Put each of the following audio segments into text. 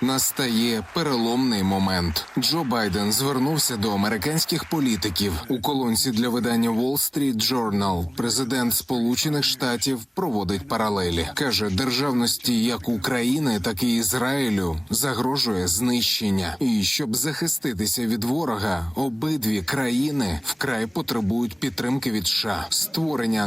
Настає переломний момент. Джо Байден звернувся до американських політиків у колонці для видання Wall Street Journal. Президент Сполучених Штатів проводить паралелі. каже, державності як України, так і Ізраїлю загрожує знищення. І щоб захиститися від ворога, обидві країни вкрай потребують підтримки від США. Створення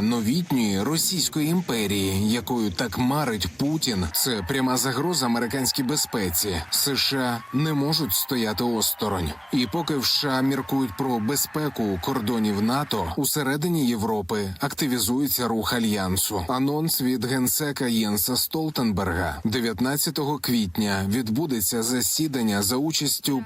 новітньої російської імперії, якою так марить Путін, це пряма загроза американській безпеці. США не можуть стояти осторонь. І поки в США міркують про безпеку кордонів НАТО, усередині Європи активізується рух альянсу. Анонс від генсека Єнса Столтенберга 19 квітня відбудеться засідання за участю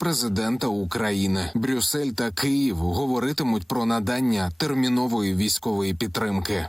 президента України. Брюссель та Київ говоритимуть про надання термінової військової підтримки.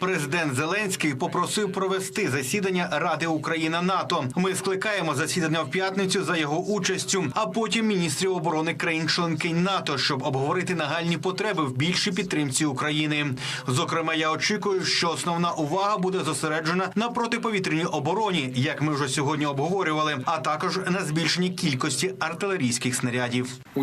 Президент Зеленський попросив провести засідання Ради Україна НАТО. Ми скликаємо засідання в п'ятницю за його участю, а потім міністрів оборони країн-членкинь НАТО, щоб обговорити нагальні потреби в більшій підтримці України. Зокрема, я очікую, що основна увага буде зосереджена на протиповітряній обороні, як ми вже сьогодні обговорювали, а також на збільшенні кількості артилерійських снарядів. У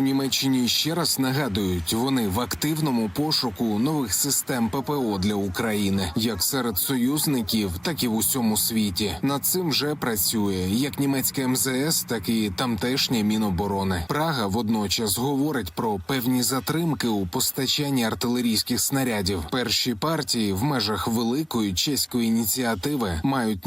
Німеччині ще раз нагадують, вони в активному пошуку нових систем ППО для України, як серед союзників, так і в усьому світі. Над цим вже працює як німецьке МЗС, так і тамтешнє Міноборони. Прага водночас говорить про певні затримки у постачанні артилерійських снарядів. Перші партії в межах великої чеської ініціативи мають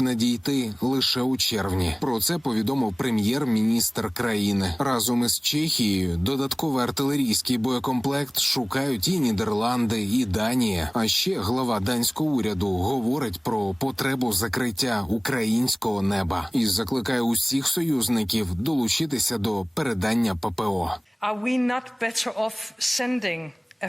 надійти лише у червні. Про це повідомив прем'єр-міністр країни. Разом із Чехією додатковий артилерійський боєкомплект шукають і Нідерланди, і Данія. А ще глава данського уряду говорить про потребу закриття українського неба і закликає усіх союзників долучитися до передання ППО. Are we not better off sending a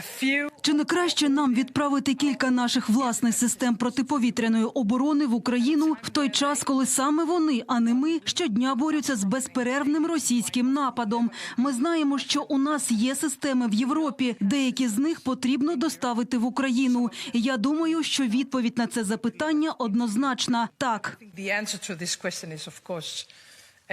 few Чи не краще нам відправити кілька наших власних систем протиповітряної оборони в Україну в той час, коли саме вони, а не ми, щодня борються з безперервним російським нападом? Ми знаємо, що у нас є системи в Європі. Деякі з них потрібно доставити в Україну. Я думаю, що відповідь на це запитання однозначна так.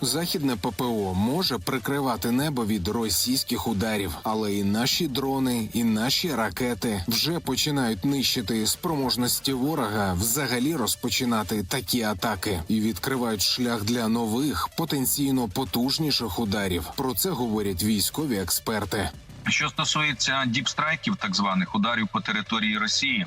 Західне ППО може прикривати небо від російських ударів, але і наші дрони, і наші ракети вже починають нищити спроможності ворога взагалі розпочинати такі атаки і відкривають шлях для нових потенційно потужніших ударів. Про це говорять військові експерти. Що стосується діпстрайків, так званих ударів по території Росії,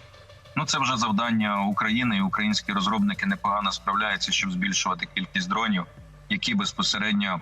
ну це вже завдання України, і українські розробники непогано справляються, щоб збільшувати кількість дронів, які безпосередньо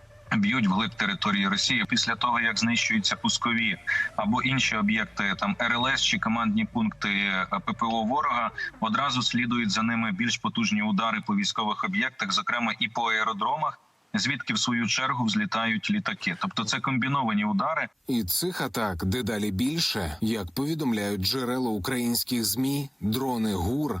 б'ють вглиб території Росії після того, як знищуються пускові або інші об'єкти, там РЛС чи командні пункти е, ППО ворога, одразу слідують за ними більш потужні удари по військових об'єктах, зокрема і по аеродромах. Звідки в свою чергу взлітають літаки, тобто це комбіновані удари, І цих атак дедалі більше, як повідомляють джерела українських змі, дрони ГУР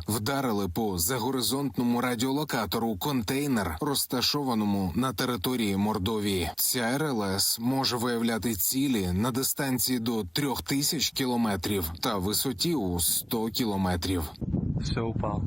вдарили по загоризонтному радіолокатору контейнер, розташованому на території Мордовії. Ця РЛС може виявляти цілі на дистанції до трьох тисяч кілометрів та висоті у 100 кілометрів. Все, упал.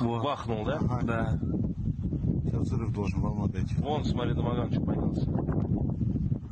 Бахнул, да? Да. Сейчас взрыв должен волна дать. Вон, смотри, домоганчик поднялся.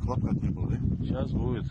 Хлопка не было, да? Сейчас будет.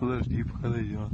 Подожди, пока дойдет.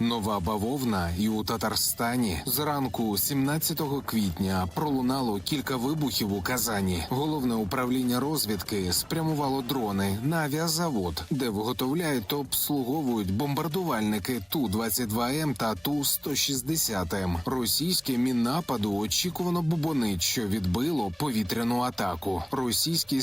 Нова бавовна і у Татарстані зранку 17 квітня пролунало кілька вибухів у Казані. Головне управління розвідки спрямувало дрони на авіазавод, де виготовляють та обслуговують бомбардувальники ту 22 м та ту 160 м Російське міннападу очікувано бубонить, що відбило повітряну атаку. Російські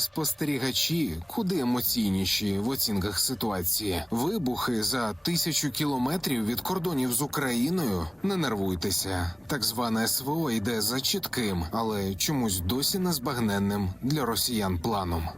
спостерігачі куди емоційніші в оцінках ситуації. Вибухи за тисячу кілометрів від кордонів з Україною. Не нервуйтеся. Так зване СВО йде за чітким, але чомусь досі незбагненним для росіян планом.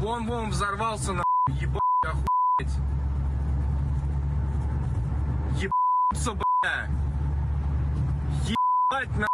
Вон, вон взорвался на ебать, охуеть. Ебаться, бля. Ебать на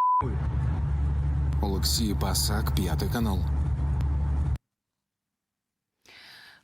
Олексій Пасак, п'ятий канал.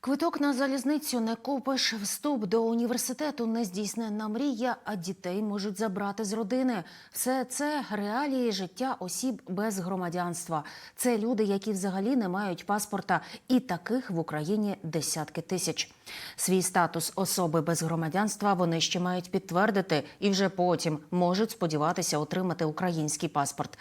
Квиток на залізницю не купиш. Вступ до університету не здійсненна мрія, а дітей можуть забрати з родини. Все це реалії життя осіб без громадянства. Це люди, які взагалі не мають паспорта, і таких в Україні десятки тисяч. Свій статус особи без громадянства вони ще мають підтвердити і вже потім можуть сподіватися отримати український паспорт.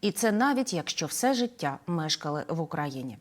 І це навіть якщо все життя мешкали в Україні.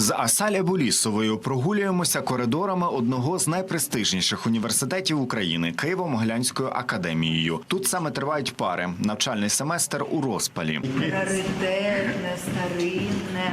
З Асаля Болісовою прогулюємося коридорами одного з найпрестижніших університетів України Києво-Могилянською академією. Тут саме тривають пари. Навчальний семестр у розпалі. раритетне, старинне.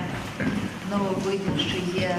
Ну, видно, що є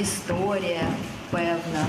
історія певна.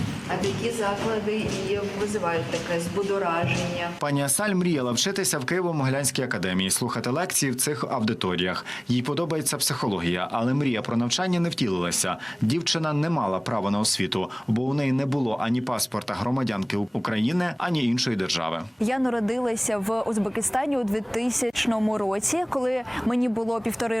А такі заклади і визивають таке збудораження. Пані Асаль мріяла вчитися в Києво-Могилянській академії, слухати лекції в цих аудиторіях. Їй подобається психологія, але мрія про навчання не втілилася. Дівчина не мала права на освіту, бо у неї не було ані паспорта громадянки України, ані іншої держави. Я народилася в Узбекистані у 2000 році. Коли мені було півтори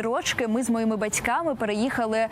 рочки, ми з моїми батьками переїхали е,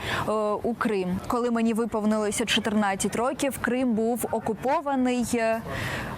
у Крим. Коли мені виповнилося 14 років, Крим був окупований е,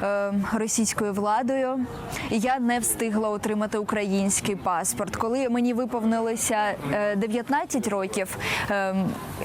е, російською владою. І я не встигла отримати український паспорт. Коли мені виповнилося е, 19 років, е,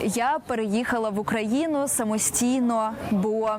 я переїхала в Україну самостійно, бо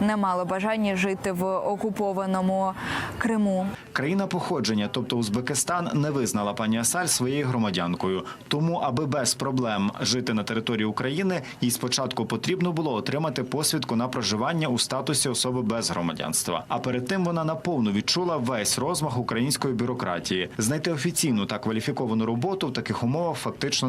не мала бажання жити в окупованому Криму. Країна походження, тобто Узбекистан, не визнала пані Асаль своєю громадянкою. Тому, аби без проблем жити на території України, їй спочатку потрібно було отримати посвідку на проживання у статусі особи без громадянства. А перед тим вона наповну відчула весь розмах української бюрократії. Знайти офіційну та кваліфіковану роботу в таких умовах фактично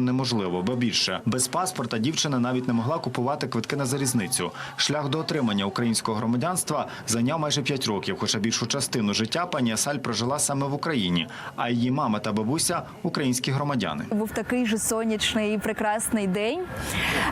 неможливо. Бо більше без паспорта дівчина навіть не могла купувати квитки на залізницю. Шлях до отримання українського громадянства зайняв майже 5 років, хоча більшу частину життя пані Асаль прожила саме в Україні, а її мама та бабуся українські громадяни. Був такий же сонячний і прекрасний день.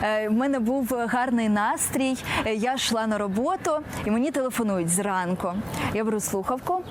Е, В мене був гарний настрій. Е, Я йшла на роботу, і мені телефонують зранку. Я беру слухавку,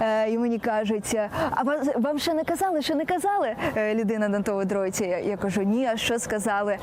е, і мені кажуть: а вам ще не казали, ще не казали е, людина на тому дроті. Я- кажу, ні, а що сказали?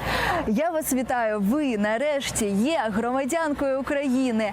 Я вас вітаю. Ви нарешті є громадянкою України.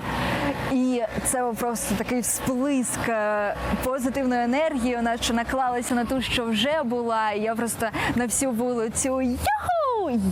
І це просто такий всплиск е, позитивної енергії, наче наклалася на ту, що вже була. І я просто на всю вулицю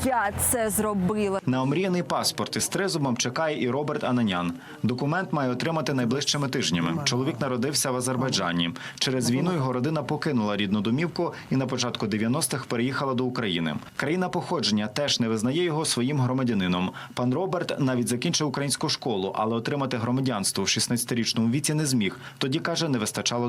Я це зробила. На омріяний паспорт із тризубом чекає і Роберт Ананян. Документ має отримати найближчими тижнями. Чоловік народився в Азербайджані. Через війну його родина покинула рідну домівку і на початку 90-х переїхала до України. Країна походження теж не визнає його своїм громадянином. Пан Роберт навіть закінчив українську школу, але отримати громадянство в 16-річному віці не зміг. Тоді каже, не вистачало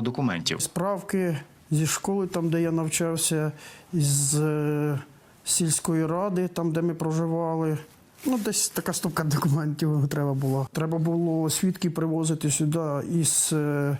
документів. Справки зі школи, там, де я навчався, з сільської ради, там, де ми проживали. Ну, десь така стопка документів треба була. Треба було свідки привозити сюди із, е,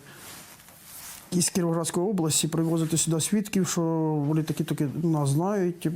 із Кіровоградської області, привозити сюди свідків, що вони такі таки нас знають,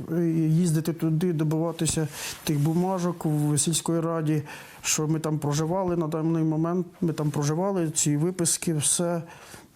їздити туди, добиватися тих бумажок в сільської раді, що ми там проживали на даний момент. Ми там проживали, ці виписки, все.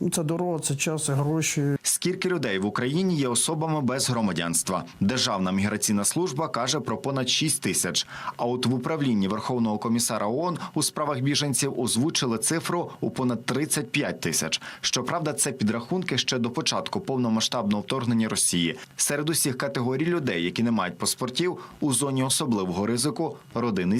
Ну, це дорога, це час, це гроші. Скільки людей в Україні є особами без громадянства? Державна міграційна служба каже про понад 6 тисяч. А от в управлінні Верховного комісара ООН у справах біженців озвучили цифру у понад 35 тисяч. Щоправда, це підрахунки ще до початку повномасштабного вторгнення Росії. Серед усіх категорій людей, які не мають паспортів, у зоні особливого ризику родини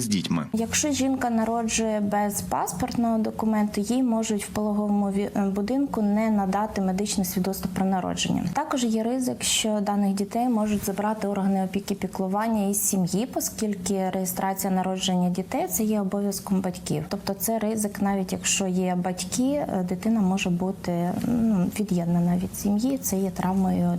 з дітьми. Якщо жінка народжує без паспортного документу, їй можуть в пологовому будинку не надати медичне свідоцтво про народження. Також є ризик, що даних дітей можуть забрати органи опіки піклування із сім'ї, оскільки реєстрація народження дітей це є обов'язком батьків. Тобто це ризик, навіть якщо є батьки, е, дитина може бути ну, від'єднана від сім'ї. Це є травмою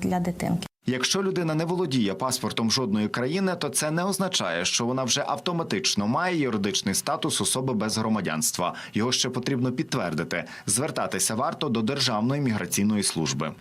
для дитинки. Якщо людина не володіє паспортом жодної країни, то це не означає, що вона вже автоматично має юридичний статус особи без громадянства. Його ще потрібно підтвердити. Звертатися варто до Державної міграційної служби.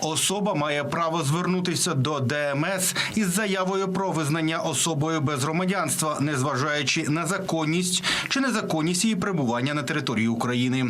Особа має право звернутися до ДМС із заявою про визнання особою без громадянства, незважаючи на законність чи незаконність її перебування на території України.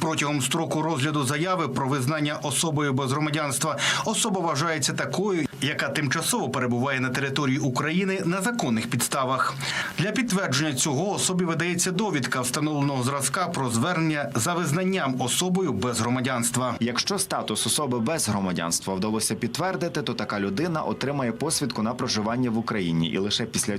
Протягом строку розгляду заяви про визнання особою без громадянства особа вважається такою, яка тимчасово перебуває на території України на законних підставах. Для підтвердження цього особі видається довідка встановленого зразка про звернення за визнанням особою без громадянства. Якщо статус особи без громадянства вдалося підтвердити, то така людина отримає посвідку на проживання в Україні і лише після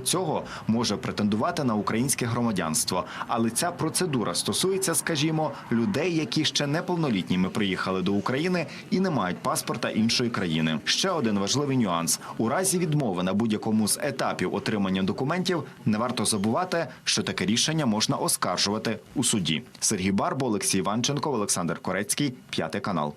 цього може претендувати на українське громадянство. Але ця процедура стосується, скажімо, людей, які ще неповнолітніми приїхали до України і не мають паспорта іншої країни. Ще один важливий нюанс: у разі відмови на будь-якому з етапів отримання документів не варто забувати, що таке рішення можна оскаржувати у суді. Сергій Барбо, Олексій Іванченко, Олександр Корецький, п'ятий канал.